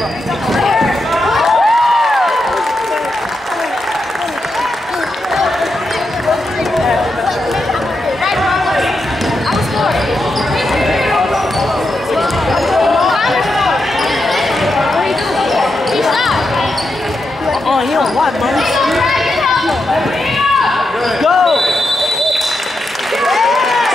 Hold on.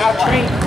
Out train.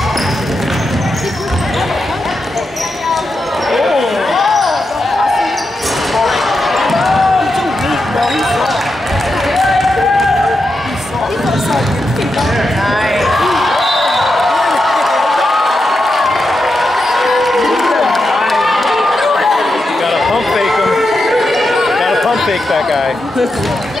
Fake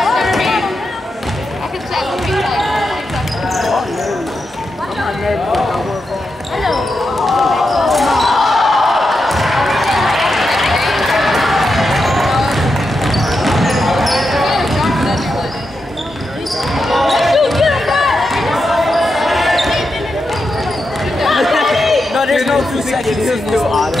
There's no two seconds. There's no honor.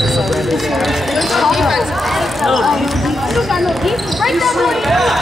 You got no defense. Break that boy.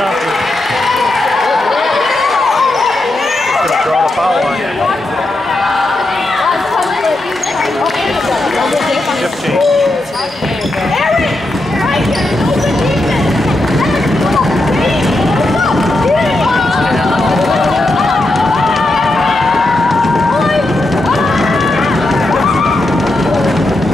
job.